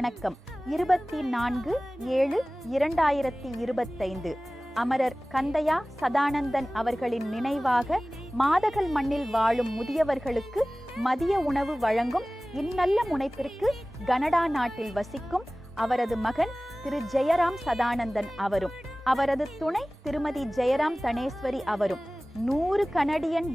வணக்கம். இருபத்தி நான்கு ஏழு இரண்டாயிரத்தி இருபத்தைந்து. அமரர் கந்தையா சதானந்தன் அவர்களின் நினைவாக மாதகல் மண்ணில் வாழும் முதியவர்களுக்கு மதிய உணவு வழங்கும் இந்நல்ல முனைப்பிற்கு கனடா நாட்டில் வசிக்கும் அவரது மகன் திரு ஜெயராம் சதானந்தன் அவரும் அவரது துணை திருமதி ஜெயராம் தனேஸ்வரி அவரும் நூறு கனடியன்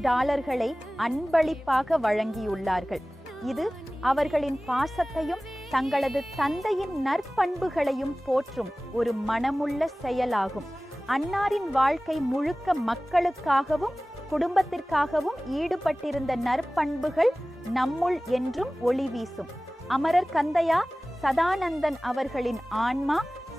டாலர்களை அன்பளிப்பாக வழங்கியுள்ளார்கள். இது அவர்களின் பாசத்தையும் தங்களது தந்தையின் நற்பண்புகளையும் போற்றும் ஒரு மனமுள்ள செயலாகும். அன்னாரின் வாழ்க்கை முழுக்க மக்களுக்காகவும் குடும்பத்திற்காகவும் ஈடுபட்டிருந்த நற்பண்புகள் நம்முள் என்றும் ஒளி வீசும். அமரர் கந்தையா சதானந்தன் அவர்களின் ஆன்மா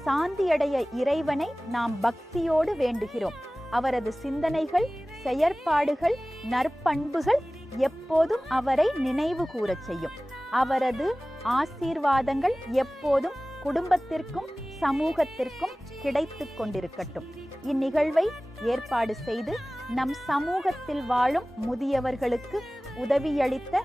சாந்தியடைய இறைவனை நாம் பக்தியோடு வேண்டுகிறோம். அவரது சிந்தனைகள் செயற்பாடுகள் நற்பண்புகள் எப்போதும் அவரை நினைவு கூறச் செய்யும். அவரது ஆசீர்வாதங்கள் எப்போதும் குடும்பத்திற்கும் சமூகத்திற்கும் கிடைத்து கொண்டிருக்கட்டும். இந்நிகழ்வை ஏற்பாடு செய்து நம் சமூகத்தில் வாழும் முதியவர்களுக்கு உதவியளித்த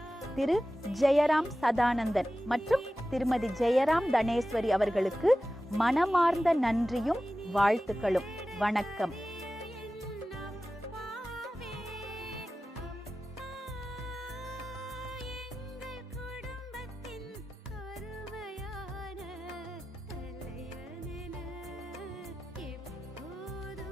திரு ஜெயராம் சதானந்தன் மற்றும் திருமதி ஜெயராம் தனேஸ்வரி அவர்களுக்கு மனமார்ந்த நன்றியும் வாழ்த்துக்களும். வணக்கம்.